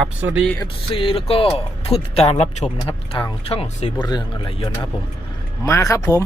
ครับสวัสดี FC แล้วก็ผู้ติดตามรับชมนะครับ ทางช่องสีบุเรืองอะไรยนนะครับผม มาครับผม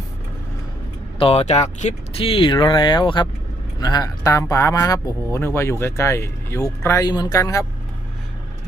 ต่อจากคลิปที่แล้วครับนะฮะตามป๋ามาครับโอ้โหนึกว่าอยู่ใกล้ๆอยู่ไกลเหมือนกันครับ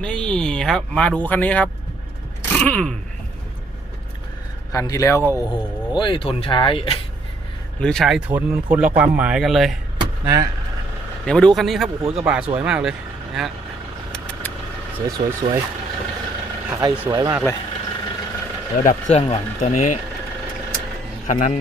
นี่ครับ มาดูคันนี้ครับคันที่แล้วก็โอ้โหทนใช้ หรือใช้ทนคนละความหมายกันเลย นะฮะเดี๋ยวมาดูคันนี้ครับโอ้โหกระบะสวยมากเลยนะฮะ วยสวยสวยถ่ายสวยมากเลย เดี๋ยวดับเครื่องก่อนตัวนี้ คันนั้น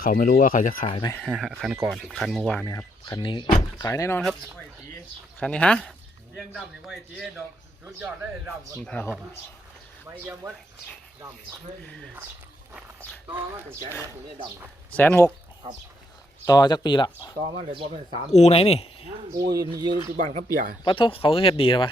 เขาไม่รู้ว่าเขาจะขายไหมนะฮะคันก่อนคันเมื่อวานเนี่ยครับคันนี้ขายแน่นอนครับ คันนี้ฮะเลี้ยงดำนี่ไว้เจ๊ดอกสุดยอดเลยดำคุณพาหอมไม่ยำวัดดำต่อมาถึงแสนถึงนี่ดแสนหกครับต่อจากปีละำต่อมาเลยบ่เป็นสามอูไหนนี่กูยืนที่บ้านเขาเปียกปะโทเขาก็เฮ็ดดีแล้วปะ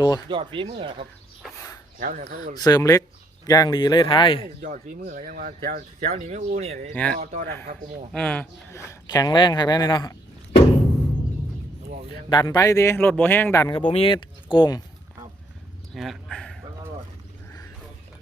ดู ยอดฝีมือครับแถวเนี่ยเขาก็เสริมเล็กย่างดีเลยท้าย ยอดฝีมือยังว่าแถวแถวนี้ไม่อู้เนี่ยเนี่ย ต่อต่อดำครับกูโมเออแข็งแรงครับแน่เนาะบอกเลี้ยง ดันไปดิรถโบแห้งดันกับโบมีโกงครับ เนี่ยเบิ่งเอาโลด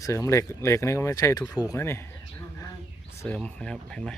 เสริมเหล็กเหล็กนี่ก็ไม่ใช่ถูกๆนะนี่เสริมนะครับเห็นไหม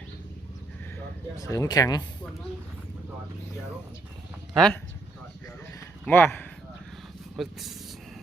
เสริมแข็งฮะว่า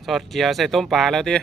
สอดเกียร์ใส่ต้มปลาแล้วดิ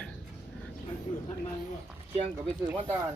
เชียงก็ไปซื้อมาตาน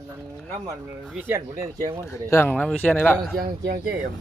น้ำมันวิเชียนผมเล่นเชียงมันก็ได้เครื่องน้ำวิเชียนนี่ละเชียงเชียงเชียงเจ๊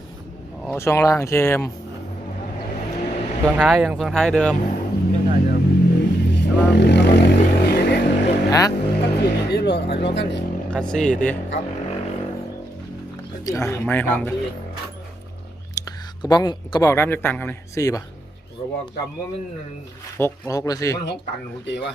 โอ้ช่วงล่างเค็มเฟืองท้ายยังเฟืองท้ายเดิมไม่ได้เดิมแต่ว่าแต่ว่าขั้นสี่นี่เนี่ยฮะขั้นสี่นี่รถอันรถขั้นนี้คัสซี่ดิครับขั้นสี่อะนี่ไม่ห้องกันดำดีกระบอกกระบอกดำจากตันครับนี่สี่ป่ะ ก็บอกดำว่ามันหกหกเลยสิมันหกตันหูจีวะ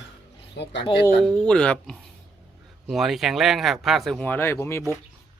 หกตันโอ้เจ็ดตันเดือครับ หัวนี่แข็งแรงครับพาดใส่หัวเลยผมมีบุ๊บ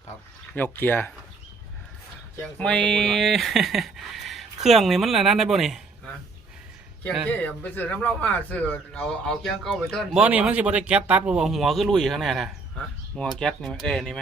ครับยกเกียร์เชียงไม่เครื่องนี่มันอะไรนั่นได้บ่นี่ฮะเชียงเจ๊ไปซื้อน้ำเหล้ามาซื้อเอาเอาเชียงเก้าไปเทิร์นบ่นี่มันสิบ่ได้แก๊สตัดบ่บ่หัวคือลุยข้างในน่ะฮะหัวแก๊สนี่เอ้นี่ไหม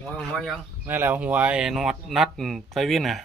หัวหัวยังนั่นแหละหัวไอ้น็อตนัดไฟวินน่ะ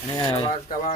อันนี้แต่ว่าแต่ว่า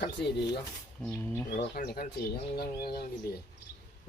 ขั้นสี่ดีอยู่อืมรถขั้นนี้ขั้นสี่ยังยังยังยังดีดี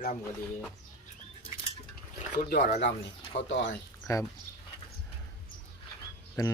ลำก็ดีสุดยอดอะดำนี่เขาต่อยครับ เป็น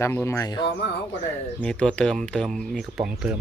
ดำรุ่นใหม่ ต่อมาเขาก็ได้มีตัวเติมเติมมีกระป๋องเติม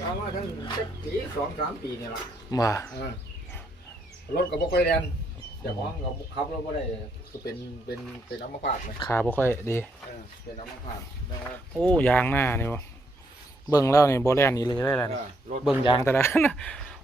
ต่อมาทั้งเจ็ดปีสองสามปีนี่แหละว่าเออรถก็บ่ค่อยแรง เจ้าของก็ขับรถบ่ได้คือเป็นเป็นเป็นอัมพาตไหมขาบ่ค่อยดี เออเป็นอัมพาตแต่ว่าโอ้ยางหน้านี่วะเบิ่งแล้วนี่โบแลนนี่เลยได้แหละเออรถเบิ่งยางแต่ละคัน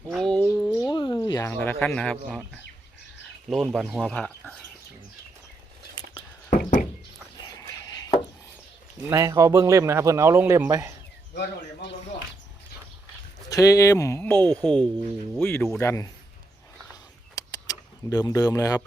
โอ้ยยางแต่ละคันนะครับเนาะโล่นบันหัวพระในเขาเบิ่งเล่มนะครับ เพิ่นเอาลงเล่มไปรถโรงเรียนมาเบิ่งด้วยเทมโอ้โหดูดัน เดิมเดิมๆเลยครับ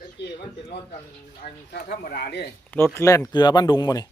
ตะกี้มันเป็นรถอันอันธรรมดาดิรถแล่นเกลือบ้านดุงบ่นี่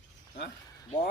บ่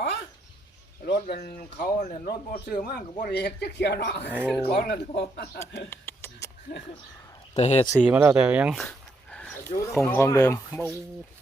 รถกันเขาเนี่ยรถบ่ซื้อมาก็บ่ได้เฮ็ดจักเที่ยเนาะของนั่นโตแต่เหตุสีมาแล้วแต่ยังคงความเดิมบ่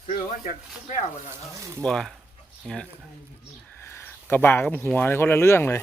ซื้อมาจากทุกแพ้วหมดน่ะเนาะบ่เนี่ยกระบะกับหัวนี่คนละเรื่องเลย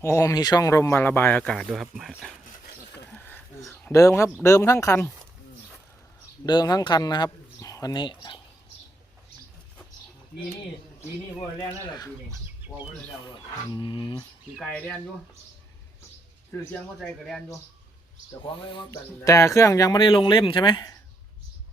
โอ้มีช่องลมมาระบายอากาศด้วยครับ เดิมครับ เดิมทั้งคัน เดิมทั้งคันนะครับวันนี้ปีนี้ปีนี้บ่แล่นแล้วล่ะปีนี้บ่บ่ได้แล้วรถอืมปีไก่แล่นอยู่ซื้อเสียงหัวใจก็แล่นอยู่เจ้าของเลยว่าเป็นแต่เครื่องยังไม่ได้ลงเล่มใช่ไหม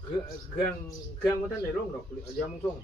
เครื่องเครื่องเครื่องมันท่านในร่มดอกเดี๋ยวมึงส่ง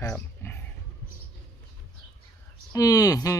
ครับ อืมหื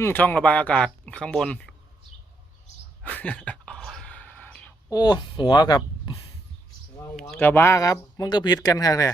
มช่องระบายอากาศข้างบน โอ้ หัวกับวางหัวกระบะครับ มันก็ผิดกันครับแท้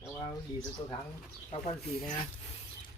แต่ว่าดีตัวถังเก้าพันสี่นะ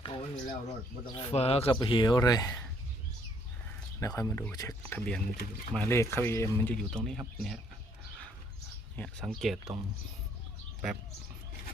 เอาไว้นี่แล้วรถบ่ต้องเอาฟ้ากับเหวเลยเดี๋ยวค่อยมาดูเช็คทะเบียนมันจะหมายเลขครับเอ็มมันจะอยู่ตรงนี้ครับเนี่ยเนี่ยสังเกตตรงแป๊บ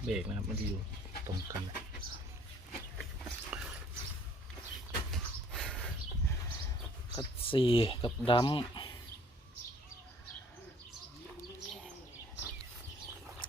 เบรกนะครับมันจะอยู่ตรงกันเลยคัดซีกับดัม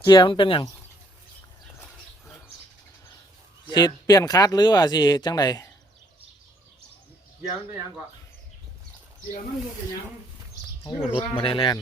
เกียร์มันเป็นอย่างสิเปลี่ยนคัดหรือว่าสิจังไดกียร์มันเป็นหยังก่อนเดี๋ยวมันก็เป็นหยังโอ้รถมาได้แล่น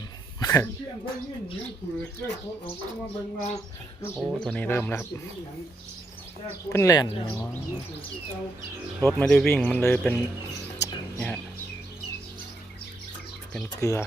เสียงเขายื่นยังฝืดเจ้าเขาออกมาเบิ่งว่าโอ้ตัวนี้เริ่มแล้วครับเป็นแล่นอย่างวะรถไม่ได้วิ่งมันเลยเป็นเนี่ยฮะเป็นเกลือ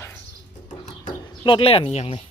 รถแล่นอหย่างนี้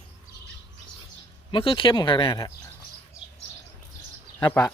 มันคือเข้มขนาดนี้ฮะฮะปะ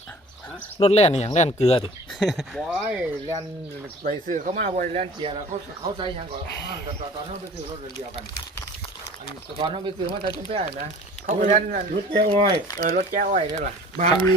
รถแล่นอหย่างแล่นเกลือดิบอยเรียนไปซื้อเขามาบอยเรียนเกียร์แล้วเขาเขาใส่หยังก่อนตอนตอนตอนนั้นไปซื้อรถเดียวกันอันตอนนั้นไปซื้อมาแต่จุ๊บแป้นะเขาไปเรียนนั่นรถแก้วอ้อยเออรถแก้อ้อยนี่แหละบางมี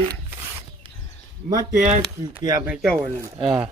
มาแก้ขี้เกียจให้เจ้านั่นเออ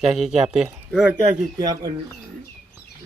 แกขี้แกบดิเออแก้ขี้เกียจอัน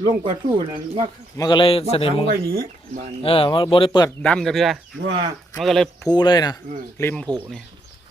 ลงกว่าสู้นั่นมามันก็เลยมาสนิมขังไว้หนีบ้านเออมันบริเปิดดำจากเทือว่ามันก็เลยพูเลยนะ เออริมผุนี่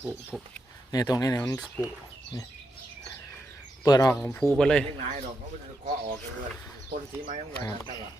ผุผุนี่ตรงนี้เนี่ยมันผุนี่เปิดออกพูไปเลย เล็กนายดอกเขาไปเคาะออกกันเลยคนสีไม้ต้องการนั่นตลอด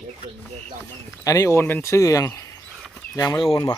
เด็กเป็นเด็กดำมันอันนี้โอนเป็นชื่อยัง ยังไม่โอนบ่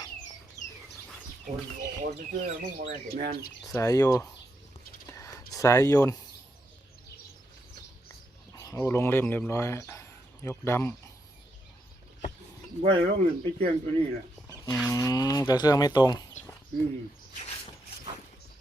โอนโอนไปซื้อมึงมาแม่นเถอะแม่นสายโย สายโยน โอ้ลงเล่มเรียบร้อย ยกดไว้ลงไปเจียงตัวนี้แหละำอืมแต่เครื่องไม่ตรง อืม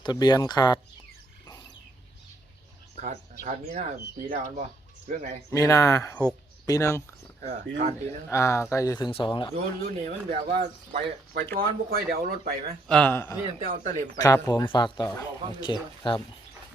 ทะเบียนขาด ขาดขาดมีหน้าปีแล้วมันบ่เรื่องไหนมีนาหกปีหนึ่งเออขาดปีนึงอ่าใกล้จะถึงสองแล้วโยนอยู่นี่มันแบบว่าไปไปตอนบ่ค่อยเดี๋ยวเอารถไปไหมอ่า นี่ตั้งแต่เอาตะเล็มไปครับผมฝากต่อ โอเคครับ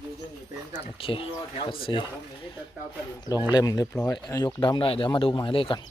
อยู่อยู่นี่เป็นจังโอเคยู่แถวก็สิแถวผมนี่นี่แต่เอาตะเล็มลงเล่มเรียบร้อย ยกดำได้ เดี๋ยวมาดูหมายเลขก่อน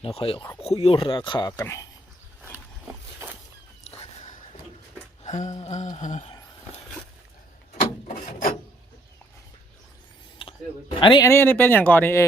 เดี๋ยวค่อยคุยราคากันฮ่าอ่าฮ่าซื้อไปอันนี้อันนี้อันนี้เป็นอย่างก่อนนี่เอ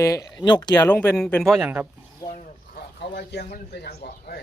ยกเกียร์ลงเป็นเป็นเพราะอย่างครับวันเขาเขาว่าเชียงมันเป็นหยังก่อนเอ้ย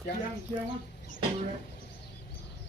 เชียงเจียงเจียงมันเอาเลย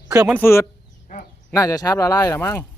เครื่องมันฝืดครับน่าจะชาร์จละลายละมั้งเพราะ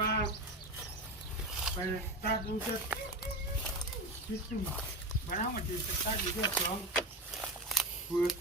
ว่าไปตัดดูจะคิดขึ้นมาบ้านเรามันจะตัดอยู่แค่สองฝืด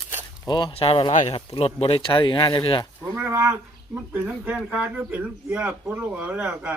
โอ้ชาร์จละลายครับรถบริใช้งานจะเถื่อผมไม่ว่ามันเป็นทั้งแขนขาดหรือเป็นทั้งเกียร์พ้นลงเอาแล้วก็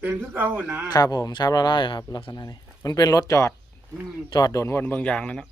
เป็นคือเก่านะครับผมชาร์จละลายครับ ลักษณะนี้ มันเป็นรถจอดอืมจอดโดนวนเบืองยางนั่นเนาะ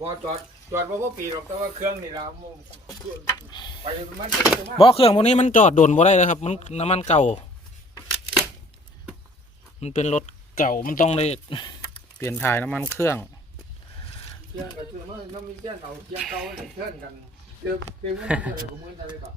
บ่จอดจอดบ่พอปีหรอกแต่ว่าเครื่องนี่ล่ะมันไปมันเป็นตัวมากบอกเครื่องพวกนี้มันจอดโดนบ่ได้เลยครับ มันน้ำมันเก่า มันเป็นรถเก่ามันต้องได้เปลี่ยนถ่ายน้ำมันเครื่องเชียงกับเชียงมันมันมีเชียงเอาเชียงเก่าเชิญกันเดี๋ยวเดี๋ยวมันอะไรของมึงจะอะไรก่อน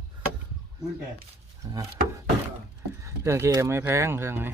มันแต่เครื่องเคไม่แพงเครื่องนี้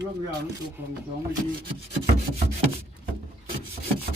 ร่วมยาวตัวของสองไม่ดี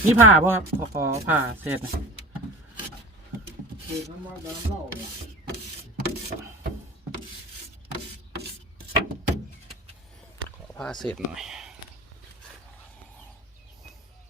มีผ้าป่ะครับขอผ้าเศษหน่อยคือน้ำมันกับน้ำเหล้าเนี่ย ขอ ผ้าเศษหน่อย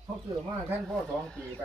เขาซื้อมาแท่นพ่อสองปีไป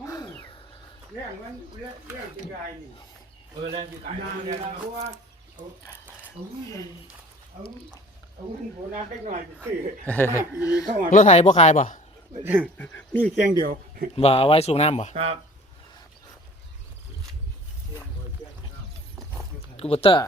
อ้าวเรื่องมันเรื่องเรื่องจะไงนี่เออแรงที่ขายนานเลยนะเพราะว่าเอาเอาเงินเอาเอาเงินโบนัสได้หน่อยไปซื้อห้าปีเข้ามารถไถบ่คายบ่มีแค่เดียวบ่เอาไว้สูบน้ำบ่ครับกูบ่เตอร์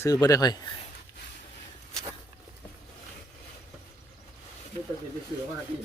ซื้อบ่ได้ค่อย นี่ต้องไปซื้อมาที่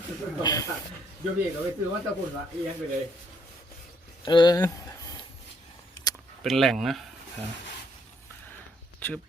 เดี๋ยวพี่ก็ไปซื้อมาตะกุนละเอียงไปเลย เออ เป็นแหล่งนะชึบ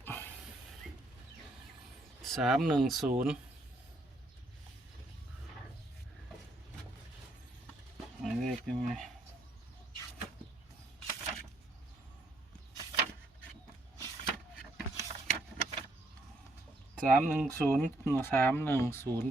สามหนึ่งศูนย์หมายเลขยังไงสามหนึ่งศูนย์สามหนึ่งศูนย์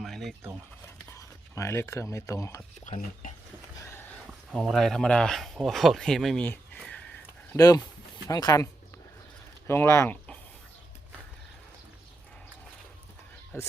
หมายเลขตรง หมายเลขเครื่องไม่ตรงครับคันนี้ของอะไรธรรมดาเพราะว่าพวกนี้ไม่มีเดิมทั้งคันช่วงล่าง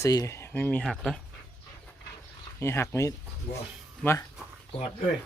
สี่ไม่มีหักนะมีหักมิดมากอดเลย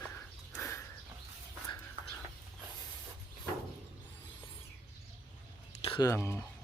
เครื่อง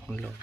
มันลง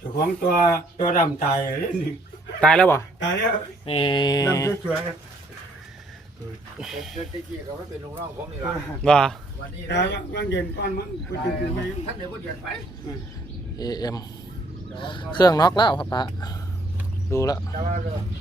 เจ้าของตัวตัวดำตายเลยนี่ตายแล้วบ่ตายแล้วเอ่อดำสวยเศรษฐกิจเขาไม่เป็นลูกน้องผมนี่ละว่าวันนี้ๆแล้วว่างเย็นก้อนมั้งกูจะกินไหมท่านเดี๋ยวพูดเย็นไป AM เครื่องน็อกแล้วครับปะดูแล้วแต่ว่า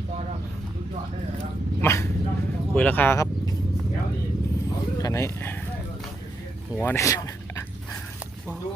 ตอนนั้นสุดยอดได้เลยครับมาคุยราคาครับคันนี้หัวเนี่ย ดู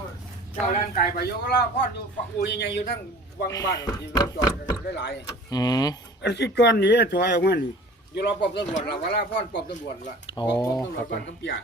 เจ้าแรงไก่ไปโยกแล้วพ่ออยู่ฝักอูยังไงอยู่ทั้งวังบ้านที่รถจอดได้หลายอืมไอ้ที่ก้อนนี้ถอยออกมานี่อยู่รอปอบตำรวจละเวลาพ่อปอบตำรวจละอ๋อปอบตำรวจครับผมบ้านกำเปียก